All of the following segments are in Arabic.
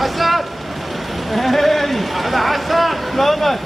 حسن هاي على حسن سلامك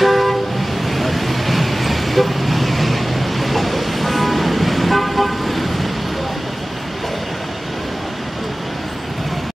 Thank you.